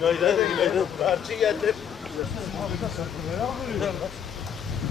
Günaydın, günaydın.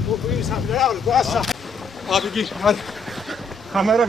Bu, bu insanları al, bu asla. Abi gir hadi. Kamera.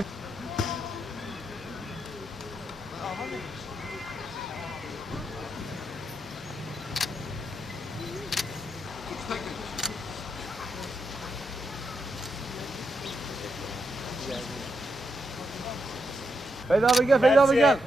Feyda abi gel, Feyda abi gel.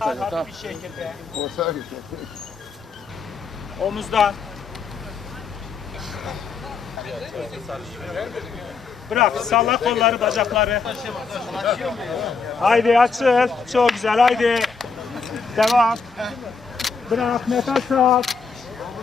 Rahat bir şekilde. Orta Omuzdan. Bırak, salla kolları, bacakları. Haydi açıl. Çok güzel, haydi. Devam. Bırak, nefes al.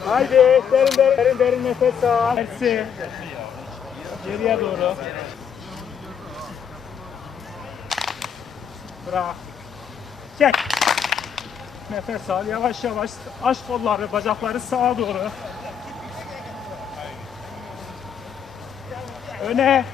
Haydi, derin derin derin, derin nefes al. Tersi. Geriye doğru. Bırak. Çek. Nefes al, yavaş yavaş. Aç kolları, bacakları sağa doğru. Öne.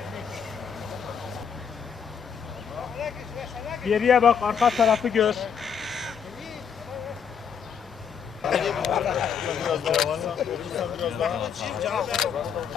Geriye bak, arka tarafı gör.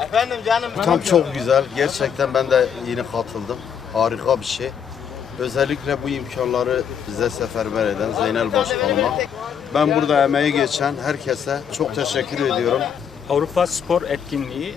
Efendim canım. Tam çok güzel. Gerçekten ben de yeni katıldım. Harika bir şey. Özellikle bu imkanları bize seferber eden Zeynel Başkanıma. Ben burada emeği geçen herkese çok teşekkür ediyorum. Avrupa Spor Etkinliği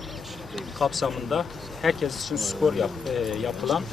kapsamında herkes için spor yap, e, yapılan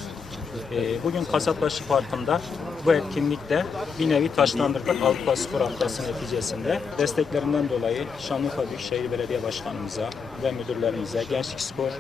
e, bugün Kasapbaşı Parkı'nda bu etkinlikte bir nevi taşlandırdık Avrupa Spor Haftası neticesinde. Desteklerinden dolayı Şanlıurfa Büyükşehir Belediye Başkanımıza ve müdürlerimize, Gençlik Spor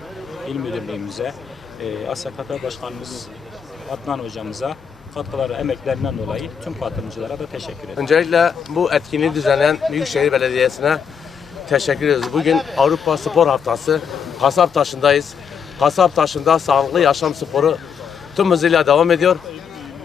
İl Müdürlüğümüze, e, ASKP Başkanımız Adnan Hocamıza katkıları, emeklerinden dolayı tüm katılımcılara da teşekkür ederim. Öncelikle bu etkinliği düzenleyen Büyükşehir Belediyesi'ne teşekkür ediyoruz. Bugün Avrupa Spor Haftası. Kasaptaşı'ndayız. Kasaptaşı'nda sağlıklı yaşam sporu tüm hızıyla devam ediyor.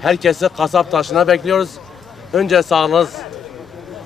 Herkesi Kasaptaşı'na bekliyoruz. Önce sağlığınız,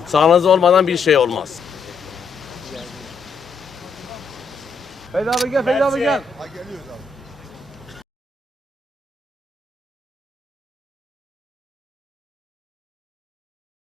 sağlığınız olmadan bir şey olmaz. Feyda abi gel, Feyda abi gel. Ha geliyoruz abi.